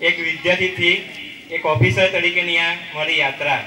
એક વિદ્યાર્થીથી એક ઓફિસર તરીકેની આ મારી યાત્રા.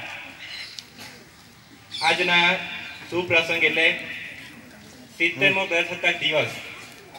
આજના શુભ પ્રસંગ એટલે સિત્તેરમો પ્રજાસત્તાક દિવસ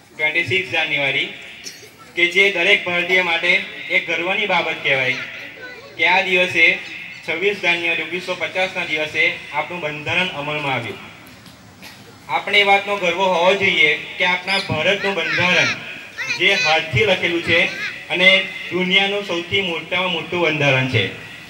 ટ્વેન્ટી સિક્સ જાન્યુઆરી, કે જે દરેક ભારતીય માટે એક ગર્વની બાબત કહેવાય કે આ દિવસે છવ્વીસ જાન્યુઆરી ઓગણીસો પચાસના દિવસે આપણું બંધારણ અમલમાં આવ્યું. આપણે એ વાતનો ગર્વ હોવો જોઈએ કે આપણા ભારતનું બંધારણ જે હાથથી લખેલું છે અને દુનિયાનું સૌથી મોટામાં મોટું બંધારણ છે.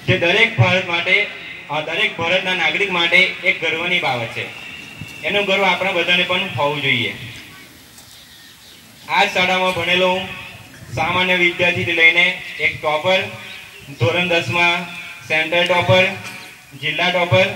જે દરેક ભારત માટે દરેક ભારતના નાગરિક માટે એક ગર્વની બાબત છે. એનું ગર્વ આપણા બધાને પણ હોવું જોઈએ. આ શાળામાં ભણેલો હું સામાન્ય વિદ્યાર્થીથી લઈને એક ટોપર, ધોરણ દસમાં સેન્ટ્રલ ટોપર, જિલ્લા ટોપર,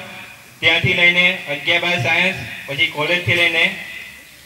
ત્યાંથી લઈને અગિયાર બાર સાયન્સ, પછી કોલેજથી લઈને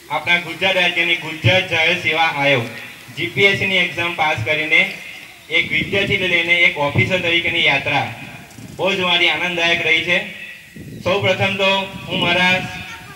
આપણા ગુજરાત રાજ્યની ગુજરાત જાહેર સેવા આયોગ. જીપીએસસીની એક્ઝામ પાસ કરીને એક વિદ્યાર્થીને લઈને એક ઓફિસર તરીકેની યાત્રા. બહુ જ મારી આનંદદાયક રહી છે. સૌ પ્રથમ તો હું મારા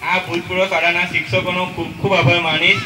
આ ભૂતપૂર્વ શાળાના શિક્ષકોનો ખૂબ ખૂબ આભાર માનીશ.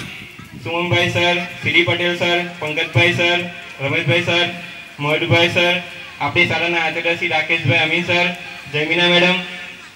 Sumanbhai sir, Shri Patel sir, Pankajbhai sir, Rameshbhai sir Mayurbhai sir, આપણી શાળાના આચાર્ય શ્રી રાકેશભાઈ અમીન સર જમીના મેડમ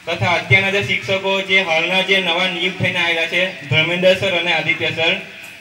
તથા અત્યારના જે શિક્ષકો જે હાલના જે નવા નિયુક્ત થઈને આવેલા છે, ધર્મેન્દ્ર સર અને આદિત્ય સર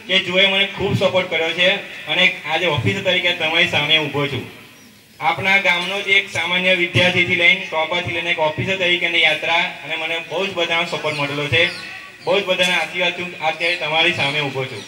કે જોએ મને ખૂબ સપોર્ટ કર્યો છે અને આજે ઓફિસર તરીકે તમારી સામે ઊભો છું. આપણા ગામનો જે એક સામાન્ય વિદ્યાર્થીથી લઈને ટોપરથી લઈને એક ઓફિસર તરીકેની યાત્રા અને મને બહુ જ બધાનો સપોર્ટ મળેલો છે. બહુ જ બધાના આશીર્વાદથી અત્યારે તમારી સામે ઊભો છું.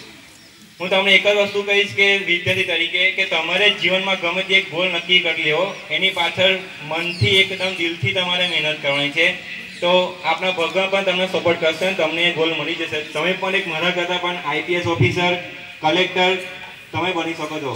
હું તમને એક જ વસ્તુ કહીશ કે વિદ્યાર્થી તરીકે કે તમારે જીવનમાં ગમે તે એક ગોલ નક્કી કરી લેવો એની પાછળ મનથી એકદમ દિલથી તમારે મહેનત કરવાની છે. તો આપણા ભગવાન પણ તમને સપોર્ટ કરશે તમને એ ગોલ મળી જશે. તમે પણ એક મારા કરતાં પણ આઈપીએસ ઓફિસર કલેક્ટર તમે બની શકો છો.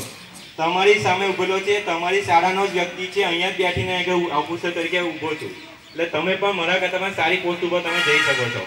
તમારી સામે ઊભેલો છે, તમારી શાળાનો જ વ્યક્તિ છે, અહીંયા જ બેઠીને એક ઓફિસર તરીકે ઊભો છું. એટલે તમે પણ મારા કરતાં પણ સારી પોસ્ટ ઉપર તમે જઈ શકો છો.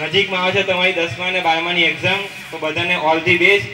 નજીકમાં આવે છે તમારી દસમા અને બારમાની એક્ઝામ તો બધાને ઓલ ધી બેસ્ટ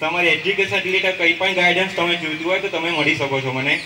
તમારી એજ્યુકેશન રિલેટેડ કંઈ પણ ગાઈડન્સ તમે જોઈતું હોય તો તમે મળી શકો છો મને.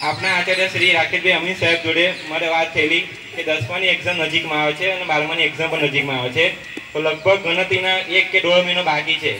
આપણા આચાર્ય શ્રી રાકેશભાઈ અમીન સાહેબ જોડે મારે વાત થયેલી કે દસમાની એક્ઝામ નજીકમાં આવે છે અને બારમાની એક્ઝામ પણ નજીકમાં આવે છે. તો લગભગ ગણતરીના એક કે દોઢ મહિનો બાકી છે.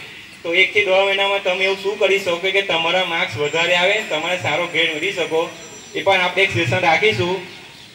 તો એકથી દોઢ મહિનામાં તમે એવું શું કરી શકો કે તમારા માર્ક્સ વધારે આવે, તમારે સારો ગ્રેડ મેળવી શકો? એ પણ આપણે એક સેશન રાખીશું.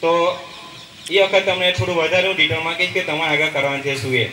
તો એ વખત તમને થોડું વધારે હું ડિટેલમાં કહીશ કે તમારે આગળ કરવાનું છે શું એ.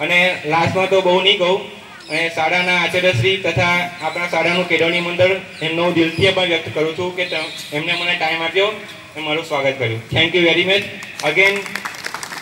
અને લાસ્ટમાં તો બહુ નહીં કહું. અને શાળાના આચાર્યશ્રી તથા આપણા શાળાનું કેળવણી મંડળ એમનો હું દિલથી પણ વ્યક્ત કરું છું કે એમને મને ટાઈમ આપ્યો અને મારું સ્વાગત કર્યું. Thank you very much again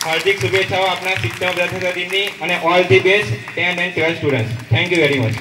હાર્દિક શુભેચ્છાઓ આપણા શિક્ષણ પ્રતિનિધિની અને all the best tenth and twelfth student thank you very much